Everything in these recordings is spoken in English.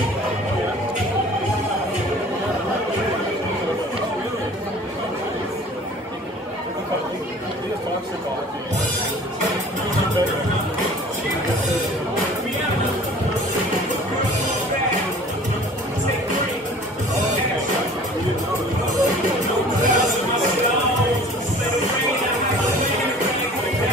Thank you.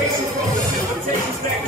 Limitations, no limitations,